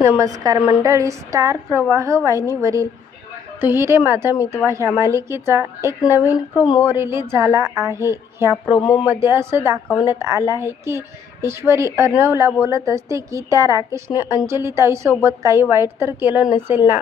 नमस्कार मंडळी स्टार प्रवाह वाहिनीवरील तुहिरे माझा मितवा ह्या मालिकेचा एक नवीन प्रोमो रिलीज झाला आहे. ह्या प्रोमोमध्ये असं दाखवण्यात आलं आहे की ईश्वरी अर्णवला बोलत असते की त्या राकेशने अंजलीताईसोबत काही वाईट तर केलं नसेल ना?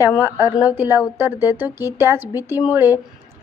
तेव्हा अर्णव तिला उत्तर देतो की त्याच भीतीमुळे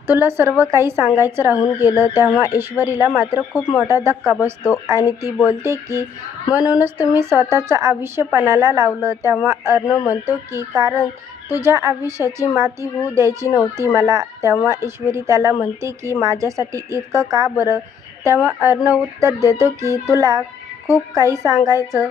तुला सर्व काही सांगायचं राहून गेलं तेव्हा ईश्वरीला मात्र खूप मोठा धक्का बसतो आणि ती बोलते की म्हणूनच तुम्ही स्वतःचं आयुष्यपणाला लावलं. तेव्हा अर्णव म्हणतो की कारण तुझ्या आयुष्याची माती होऊ द्यायची नव्हती मला. तेव्हा ईश्वरी त्याला म्हणते की माझ्यासाठी इतकं का बरं? तेव्हा अर्णव उत्तर देतो की तुला खूप काही सांगायचं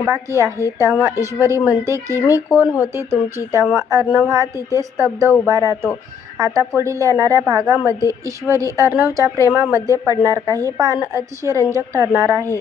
बाकी आहे तेव्हा ईश्वरी म्हणते की मी कोण होते तुमची? तेव्हा अर्णव हा तिथे स्तब्ध उभा राहतो. आता पुढील येणाऱ्या भागामध्ये ईश्वरी अर्णवच्या प्रेमामध्ये पडणार का हे पाहणं अतिशय रंजक ठरणार आहे.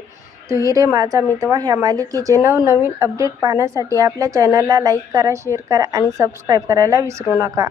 तुही रे माझा मितवा ह्या मालिकेचे नवनवीन अपडेट पाहण्यासाठी आपल्या चॅनलला लाईक करा शेअर करा आणि सबस्क्राईब करायला विसरू नका.